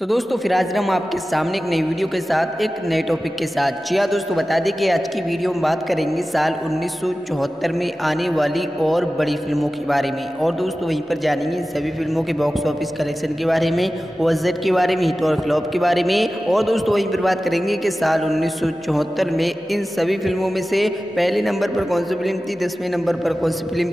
तो दोस्तों, फिर आज हम आपके सामने एक नई वीडियो के साथ, एक नए टॉपिक के साथ। जी हाँ दोस्तों, बता दें कि आज की वीडियो में बात करेंगे साल 1974 में आने वाली और बड़ी फ़िल्मों के बारे में। और दोस्तों, वहीं पर जानेंगे सभी फ़िल्मों के बॉक्स ऑफ़िस कलेक्शन के बारे में वजट के बारे में हिट और फ्लॉप के बारे में। और दोस्तों, वहीं पर बात करेंगे कि साल उन्नीस सौ चौहत्तर में इन सभी फ़िल्मों में से पहले नंबर पर कौन सी फ़िल्म थी, दसवें नंबर पर कौन सी फ़िल्म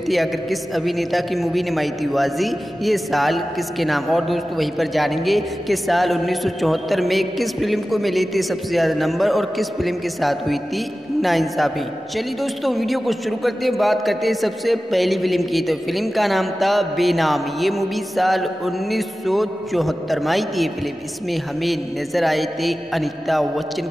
थी, आखिर किस अभिनेता की मूवी ने माई थी वाजी ये साल किसके नाम। और दोस्तों, वहीं पर जानेंगे कि साल साल उन्नीस सौ चौहत्तर में किस फ़िल्म को मिली थी सबसे ज़्यादा नंबर और किस फ़िल्म के साथ हुई थी? नाइंसाफ़ी चलिए दोस्तों, वीडियो को शुरू करते हैं, बात करते हैं सबसे पहली फ़िल्म की। तो फ़िल्म का नाम था बेनाम। ये मूवी साल उन्नीस में आई थी फ़िल्म। इसमें हमें नज़र आए थे अनिता बच्चन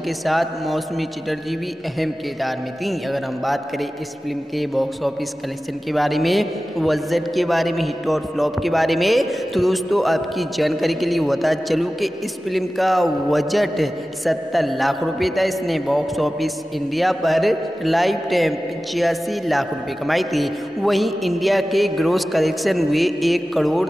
के साथ, मौसमी चटर्जी भी अहम किरदार में थी। अगर हम बात करें इस फ़िल्म के बॉक्स ऑफ़िस कलेक्शन के बारे में वजट के बारे में हिट और फ्लॉप के बारे में तो दोस्तों, आपकी जानकारी के लिए बता चलूँ कि इस फ़िल्म का बजट सत्तर लाख रुपये था। इसने बॉक्स ऑफ़िस इंडिया पर लाइफ टाइम पिचासी लाख रुपए कमाई थी। वहीं इंडिया के ग्रोस कलेक्शन हुए एक करोड़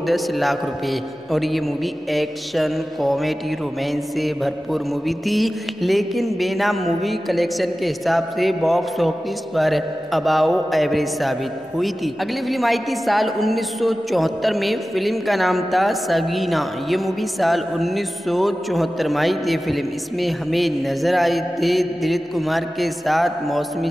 दस लाख रुपए। और ये मूवी एक्शन कॉमेडी रोमांस से भरपूर मूवी थी। लेकिन बेनाम मूवी कलेक्शन के हिसाब से बॉक्स ऑफ़िस पर अबाओ एवरेज साबित हुई थी। अगली फ़िल्म आई थी साल उन्नीस सौ चौहत्तर में। फ़िल्म का नाम था सगीना। ये मूवी साल उन्नीस में आई थी फ़िल्म इसमें हमें नज़र आए थे दिलीप कुमार के साथ। मौसमी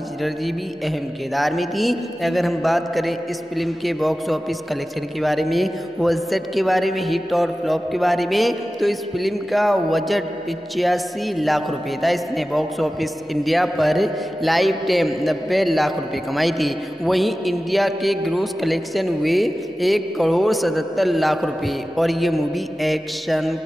चटर्जी भी अहम किरदार में थी। अगर हम बात करें इस फ़िल्म के बॉक्स ऑफ़िस कलेक्शन के बारे में वजट के बारे में, हिट और फ्लॉप के बारे में तो इस फ़िल्म का बजट पिचासी लाख रुपए था। इसने बॉक्स ऑफ़िस इंडिया पर लाइफ टाइम नब्बे लाख रुपए कमाई थी। वहीं इंडिया के ग्रोस कलेक्शन हुए एक करोड़ सतहत्तर लाख रुपये और ये movie action,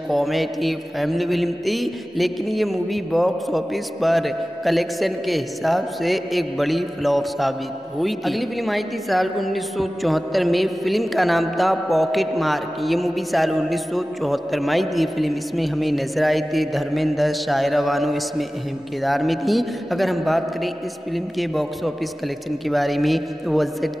comedy, family film थी, लेकिन ये मूवी बॉक्स ऑफ़िस पर कलेक्शन के हिसाब से एक बड़ी फ्लॉप साबित हुई थी। अगली फ़िल्म आई थी साल उन्नीस सौ चौहत्तर में। फ़िल्म का नाम था पॉकेट मार्क। ये मूवी साल उन्नीस में आई थी। फ़िल्म इसमें हमें नज़र आई थी। धर्मेंद्र शायरा बानो इसमें अहम किरदार में थी। अगर हम बात करें इस फ़िल्म के बॉक्स ऑफ़िस कलेक्शन के बारे में वजट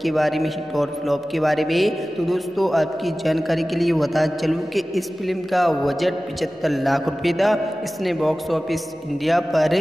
के बारे में हिट और फ्लॉप के बारे में तो दोस्तों, आपकी जानकारी के लिए बता चलूँ कि इस फ़िल्म का बजट पचहत्तर लाख रुपये था। इसने बॉक्स ऑफ़िस इंडिया पर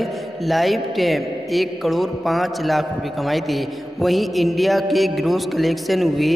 लाइफ टाइम एक करोड़ पाँच लाख रुपए कमाए थे। वहीं इंडिया के ग्रोस कलेक्शन हुए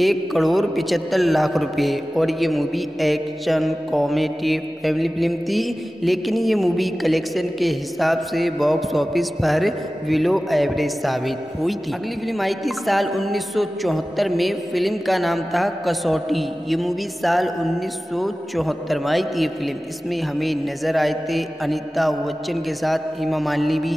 एक करोड़ पिचहत्तर लाख रुपए। और ये movie action comedy family film थी। लेकिन ये मूवी कलेक्शन के हिसाब से बॉक्स ऑफ़िस पर बिलो एवरेज साबित हुई थी। अगली फ़िल्म आई थी साल उन्नीस सौ चौहत्तर में। फ़िल्म का नाम था कसौटी। ये मूवी साल उन्नीस में आई थी फ़िल्म इसमें हमें नज़र आए थे अनिता बच्चन के साथ, हेमा मालिनी भी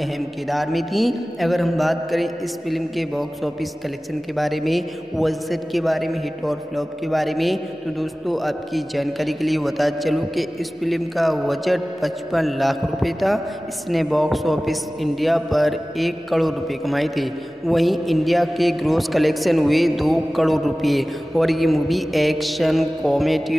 अहम किरदार में थी। अगर हम बात करें इस फ़िल्म के बॉक्स ऑफ़िस कलेक्शन के बारे में वजट के बारे में हिट और फ्लॉप के बारे में तो दोस्तों, आपकी जानकारी के लिए बता चलूँ कि इस फ़िल्म का बजट पचपन लाख रुपए था। इसने बॉक्स ऑफ़िस इंडिया पर एक करोड़ रुपए कमाए थे। वहीं इंडिया के ग्रोस कलेक्शन हुए दो करोड़ रुपए। और ये मूवी एक्शन कॉमेडी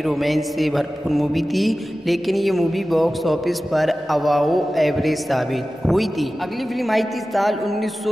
रोमांस से भरपूर मूवी थी। लेकिन ये मूवी बॉक्स ऑफ़िस पर अवाओ एवरेज साबित हुई थी। अगली फ़िल्म थी साल उन्नीस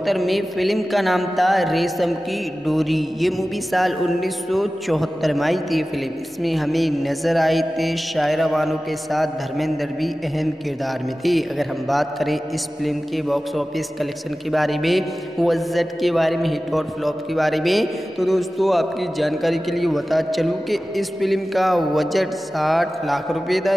में फ़िल्म का नाम था रेशम की डोरी। ये मूवी साल उन्नीस सौ चौहत्तर में आई थी फ़िल्म। इसमें हमें नज़र आए थे शायरा बानो के साथ, धर्मेंद्र भी अहम किरदार में थे। अगर हम बात करें इस फ़िल्म के बॉक्स ऑफ़िस कलेक्शन के बारे में वजट के बारे में, हिट और फ्लॉप के बारे में तो दोस्तों, आपकी जानकारी के लिए बता चलूँ कि इस फ़िल्म का बजट साठ लाख रुपये था।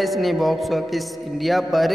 इसने बॉक्स ऑफ़िस इंडिया पर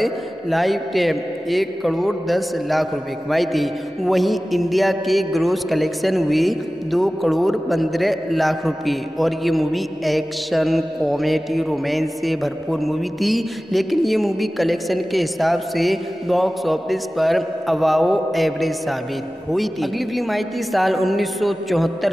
लाइव टाइम एक करोड़ दस लाख रुपए कमाई थी। वहीं इंडिया के ग्रोस कलेक्शन हुए दो करोड़ पंद्रह लाख रुपए। और ये मूवी एक्शन कॉमेडी रोमांस से भरपूर मूवी थी। लेकिन ये मूवी कलेक्शन के हिसाब से बॉक्स ऑफ़िस पर अवाओ एवरेज साबित हुई थी। अगली फ़िल्म आई थी साल उन्नीस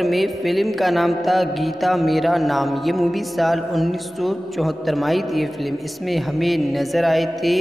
में। फ़िल्म का नाम था गीता मेरा नाम। ये मूवी साल उन्नीस सौ चौहत्तर में आई थी फ़िल्म इसमें हमें नज़र आए थे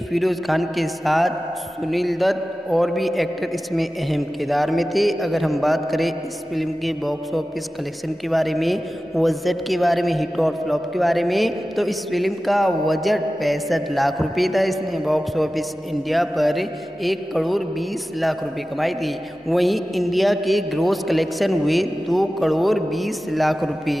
फिरोज़ खान के साथ सुनील दत्त और भी एक्टर इसमें अहम किरदार में थे। अगर हम बात करें इस फ़िल्म के बॉक्स ऑफ़िस कलेक्शन के बारे में बजट के बारे में, हिट और फ्लॉप के बारे में तो इस फ़िल्म का बजट पैंसठ लाख रुपए था। इसने बॉक्स ऑफ़िस इंडिया पर एक करोड़ बीस लाख रुपए कमाई थी। वहीं इंडिया के ग्रोस कलेक्शन हुए दो करोड़ बीस लाख रुपए।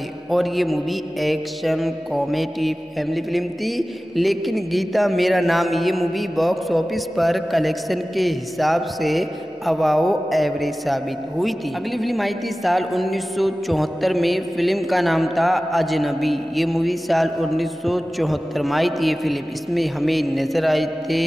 और ये movie action, comedy, family film थी। लेकिन गीता, मेरा नाम ये मूवी बॉक्स ऑफ़िस पर कलेक्शन के हिसाब से अवाओ एवरेज साबित हुई थी। अगली फ़िल्म आई थी साल 1974 में। फ़िल्म का नाम था अजनबी। ये मूवी साल 1974 में आई थी ये फ़िल्म। इसमें हमें नज़र आए थे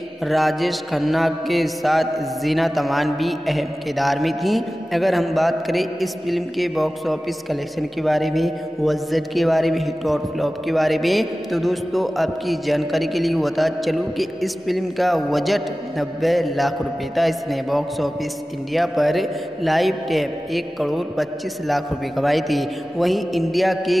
राजेश खन्ना के साथ जीना तमान भी अहम किरदार में थी। अगर हम बात करें इस फ़िल्म के बॉक्स ऑफ़िस कलेक्शन के बारे में वजट के बारे में हिट और फ्लॉप के बारे में तो दोस्तों, आपकी जानकारी के लिए बता चलूँ कि इस फ़िल्म का बजट नब्बे लाख रुपए था। इसने बॉक्स ऑफ़िस इंडिया पर लाइव टाइम एक करोड़ पच्चीस लाख रुपए कमाई थी। वहीं इंडिया के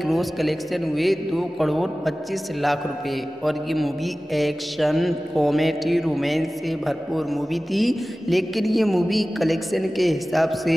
ग्रोस कलेक्शन हुए दो करोड़ पच्चीस लाख रुपए। और ये मूवी एक्शन कॉमेडी रोमांस से भरपूर मूवी थी। लेकिन ये मूवी कलेक्शन के हिसाब से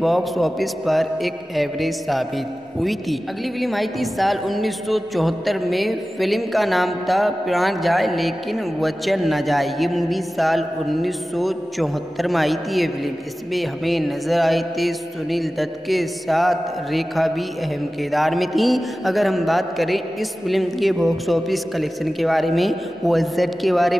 बॉक्स ऑफ़िस पर एक एवरेज साबित हुई थी। अगली फ़िल्म आई थी साल 1974 में। फ़िल्म का नाम था प्राण जाए, लेकिन वचन न जाए। ये मूवी साल 1974 में आई थी ये फ़िल्म। इसमें हमें नज़र आए थे सुनील दत्त के साथ। रेखा भी अहम किरदार में थी। अगर हम बात करें इस फ़िल्म के बॉक्स ऑफ़िस कलेक्शन के बारे में वजट के बारे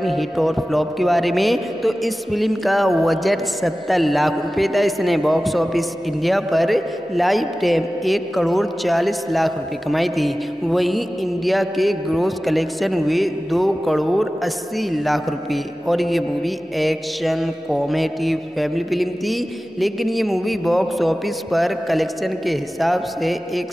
में हिट और फ्लॉप के बारे में तो इस फ़िल्म का बजट सत्तर लाख रुपए था। इसने बॉक्स ऑफ़िस इंडिया पर लाइव टाइम एक करोड़ चालीस लाख रुपए कमाई थी। वहीं इंडिया के ग्रोस कलेक्शन हुए दो करोड़ अस्सी लाख रुपए। और ये movie action comedy family film थी। लेकिन ये मूवी बॉक्स ऑफ़िस पर कलेक्शन के हिसाब से एक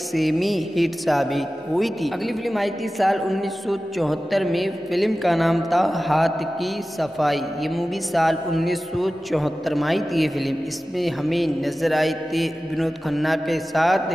सेमी हिट साबित हुई थी। अगली फ़िल्म आई थी साल 1974 में। फ़िल्म का नाम था हाथ की सफ़ाई। ये मूवी साल 1974 में आई थी ये फ़िल्म इसमें हमें नज़र आई थे विनोद खन्ना के साथ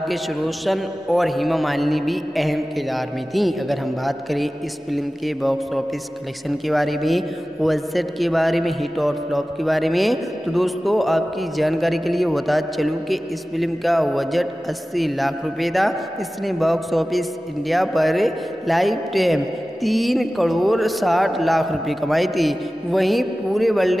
राकेश रोशन और हेमा मालिनी भी अहम किरदार में थी। अगर हम बात करें इस फ़िल्म के बॉक्स ऑफ़िस कलेक्शन के बारे में बजट के बारे में, हिट और फ्लॉप के बारे में तो दोस्तों, आपकी जानकारी के लिए बता चलूँ कि इस फ़िल्म का बजट 80 लाख रुपए था। इसने बॉक्स ऑफ़िस इंडिया पर लाइफ टाइम तीन करोड़ साठ लाख रुपए कमाई थी। वहीं पूरे वर्ल्ड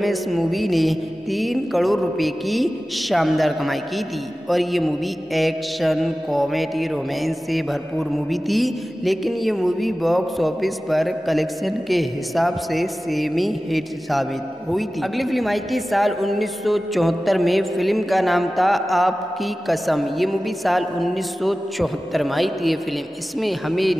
में इस मूवी ने तीन करोड़ रुपए की शानदार कमाई की थी। और ये मूवी एक्शन कॉमेडी रोमांस से भरपूर मूवी थी। लेकिन ये मूवी बॉक्स ऑफ़िस पर कलेक्शन के हिसाब से सेमी हिट साबित हुई थी। अगली फ़िल्म आई थी साल 1974 में। फ़िल्म का नाम था आपकी कसम। ये मूवी साल 1974 में आई थी ये फ़िल्म इसमें हमें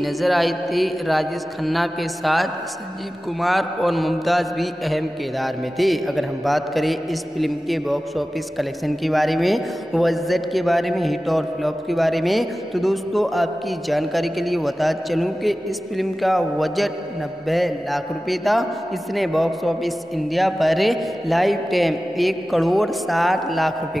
नज़र आए थे राजेश खन्ना के साथ संजीव कुमार और मुमताज़ भी अहम किरदार में थे। अगर हम बात करें इस फ़िल्म के बॉक्स ऑफ़िस कलेक्शन के बारे में वजट के बारे में हिट और फ्लॉप के बारे में। तो दोस्तों, आपकी जानकारी के लिए बता चलूँ कि इस फ़िल्म का बजट नब्बे लाख रुपए था। इसने बॉक्स ऑफ़िस इंडिया पर लाइफ टाइम एक करोड़ साठ लाख रुपए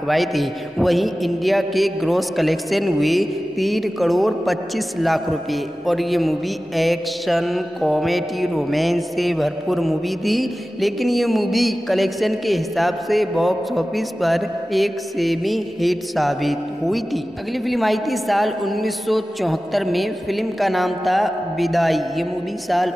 कमाई थी। वहीं इंडिया के ग्रोस कलेक्शन हुए तीन करोड़ पच्चीस लाख रुपए। और ये मूवी एक्शन कॉमेडी रोमांस से भरपूर मूवी थी। लेकिन ये मूवी कलेक्शन के हिसाब से बॉक्स ऑफ़िस पर एक सेमी हिट साबित हुई थी। अगली फ़िल्म आई थी साल 1974 में। फ़िल्म का नाम था विदाई। ये मूवी साल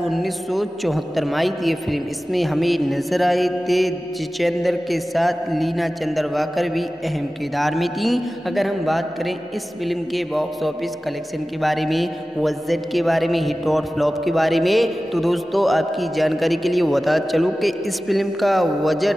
1974 में आई थी ये फ़िल्म इसमें हमें नज़र आए थे जितेंद्र के साथ लीना चंद्रवाकर भी अहम किरदार में थी। अगर हम बात करें इस फ़िल्म के बॉक्स ऑफ़िस कलेक्शन के बारे में वजट के बारे में हिट और फ्लॉप के बारे में तो दोस्तों, आपकी जानकारी के लिए बता चलूँ कि इस फ़िल्म का बजट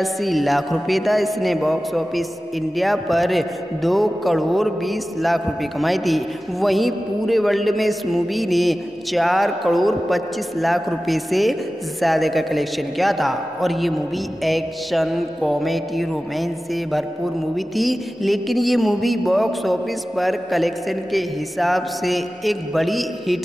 पिचासी लाख रुपए था। इसने बॉक्स ऑफ़िस इंडिया पर दो करोड़ बीस लाख रुपए कमाई थी। वहीं पूरे वर्ल्ड में इस मूवी ने चार करोड़ पच्चीस लाख रुपए से ज़्यादा का कलेक्शन किया था। और ये मूवी एक्शन कॉमेडी रोमांस से भरपूर मूवी थी। लेकिन ये मूवी बॉक्स ऑफ़िस पर कलेक्शन के हिसाब से एक बड़ी हिट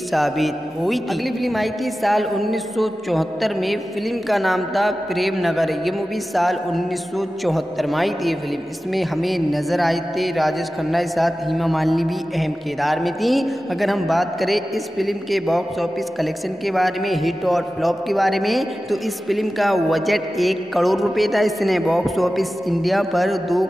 साबित हुई थी। अगली फ़िल्म आई थी साल 1974 में। फ़िल्म का नाम था प्रेम नगर ये मूवी साल साल उन्नीस सौ चौहत्तर में आई थी फ़िल्म इसमें हमें नज़र आए थे राजेश खन्ना के साथ हीमा मालिनी भी अहम किरदार में थी। अगर हम बात करें इस फ़िल्म के बॉक्स ऑफ़िस कलेक्शन के बारे में हिट और फ्लॉप के बारे में तो इस फ़िल्म का बजट एक करोड़ रुपए था। इसने बॉक्स ऑफ़िस इंडिया पर दो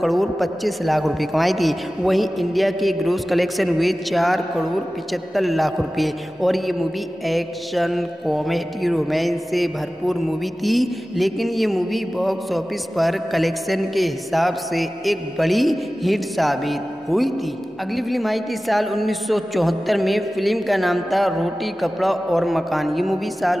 करोड़ पच्चीस लाख रुपए कमाई थी। वहीं इंडिया के ग्रोस कलेक्शन हुए चार करोड़ पिचहत्तर लाख रुपए। और ये मूवी एक्शन कॉमेडी रोमांस से भरपूर मूवी थी। लेकिन ये मूवी बॉक्स ऑफ़िस पर कलेक्शन के हिसाब से एक बड़ी हिट साबित हुई थी। अगली फ़िल्म आई थी साल 1974 में। फ़िल्म का नाम था रोटी, कपड़ा और मकान। ये मूवी साल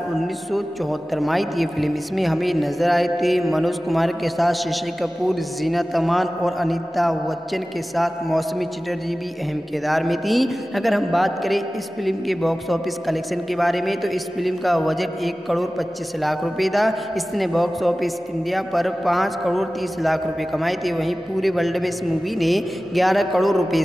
1974 में आई थी। ये फ़िल्म इसमें हमें नज़र आए थे। मनोज कुमार के साथ शशि कपूर, जीना तमान और अनिता बच्चन के साथ मौसमी चटर्जी भी अहम किरदार में थी। अगर हम बात करें इस फ़िल्म के बॉक्स ऑफ़िस कलेक्शन के बारे में तो इस फ़िल्म का बजट एक करोड़ पच्चीस लाख रुपये था। इसने बॉक्स ऑफ़िस इंडिया पर पाँच करोड़ तीस लाख रुपये कमाए थे। वहीं पूरे वर्ल्ड में इस मूवी ने ग्यारह रुपए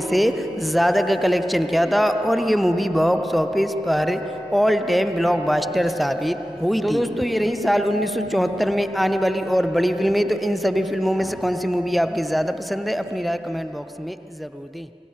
से ज़्यादा का कलेक्शन किया था और ये मूवी बॉक्स ऑफ़िस पर ऑल टाइम ब्लॉकबस्टर साबित हुई तो थी। दोस्तों ये रही साल 1974 में आने वाली और बड़ी फ़िल्में तो इन सभी फ़िल्मों में से कौन सी मूवी आपकी ज़्यादा पसंद है? अपनी राय कमेंट बॉक्स में ज़रूर दें।